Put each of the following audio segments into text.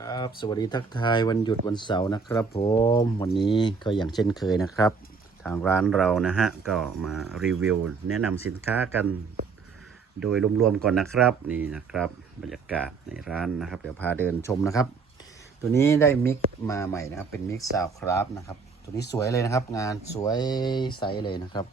ครับสวัสดีทักทายวันหยุดวันเสาร์นะครับผมวันนี้ก็อย่างเช่นเคยนะครับ ทางร้านเรานะฮะก็มารีวิว แนะนำสินค้ากัน โดยรวมๆก่อนนะครับนี่นะครับ บรรยากาศในร้านนะครับ เดี๋ยวพาเดินชมนะครับ ตัวนี้ได้มิกมาใหม่นะครับ เป็นมิกซาวคราฟนะครับ ตัวนี้สวยเลยนะครับ งานสวยใสเลยนะครับ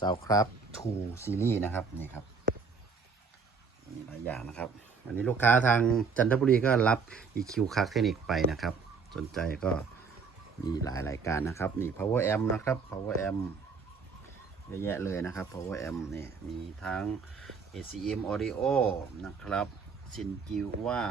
ซาวคราฟ2ซีรีส์นะครับนี่ครับ อย่างนะครับ อันนี้ลูกค้าทางจันทบุรีก็รับ EQ คักเทคนิคไปนะครับ สนใจก็มีหลายรายการนะครับ นี่ power amp นะครับ power amp เยอะแยะเลยนะครับ power amp นี่มีทั้ง ACM audio นะครับ s i n g i w a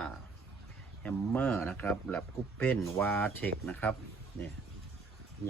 hammer นะครับ lab c o o p e n w a t e c นะครับนี่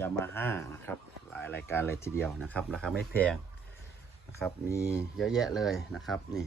ยามาฮ่านะครับ หลายรายการเลยทีเดียวนะครับ ราคาไม่แพงนะครับ มีเยอะแยะเลยนะครับ นี่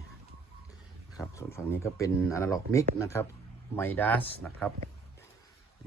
ครับ ส่วนฝั่งนี้ก็เป็น Analog Mix นะครับ Midas นะครับ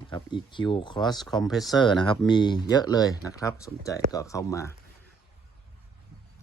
นะครับ EQ Cross Compressor นะครับ มีเยอะเลยนะครับ สนใจก็เข้ามา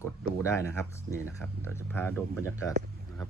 กดดูได้นะครับนี่นะครับเราจะพาดมบรรยากาศนะครับ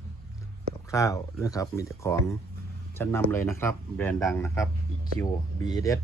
คร่าวๆนะครับ มีแต่ของชั้นนำเลยนะครับ แบรนด์ดังนะครับ EQ B&S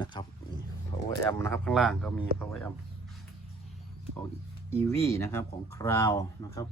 นะครับ Power Amp นะครับข้างล่างก็มี Power Amp ของ EV นะครับของ Crown นะครับ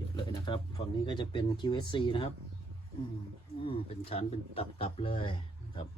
เยอะเลยนะครับ ฝั่งนี้ก็จะเป็น QSC นะครับ อืมอืมเป็นชั้นเป็นตับๆเลยนะครับ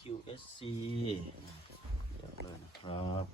QSC เยอะเลยนะครับ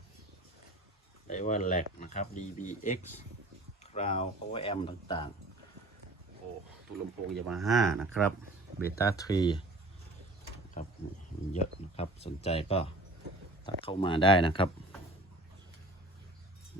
ไดว่าแลกนะครับ DBX Crown Power Amp ต่างๆ โอ้ตู้ลำโพงยามาฮ่านะครับ Beta 3ครับมีเยอะนะครับ สนใจก็ทักเข้ามาได้นะครับ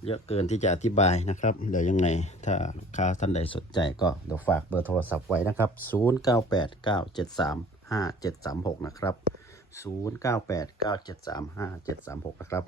เยอะเกินที่จะอธิบายนะครับ เดี๋ยวยังไงถ้าลูกค้าท่านใดสนใจก็เดี๋ยวฝากเบอร์โทรศัพท์ไว้นะครับ 0989735736 นะครับ 0989735736 นะครับ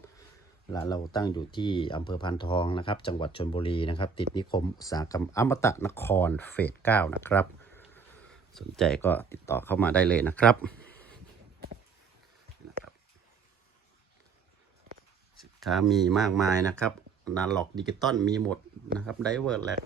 ร้านเราตั้งอยู่ที่อำเภอพานทองนะครับ จังหวัดชลบุรีนะครับ ติดนิคมอุตสาหกรรมอมตะนครเฟส9นะครับ สนใจก็ติดต่อเข้ามาได้เลยนะครับนะครับ สินค้ามีมากมายนะครับ นาล็อกดิจิตอลมีหมดนะครับไดเวอร์แลก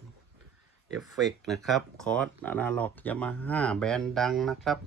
เอฟเฟกนะครับ คอร์สอนาล็อกยามาฮ่าแบรนด์ดังนะครับ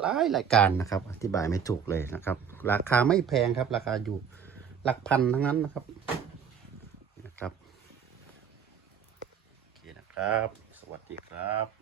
หลายรายการนะครับ อธิบายไม่ถูกเลยนะครับ ราคาไม่แพงครับ ราคาอยู่หลักพันทั้งนั้นนะครับนะครับโอเคนะครับ สวัสดีครับ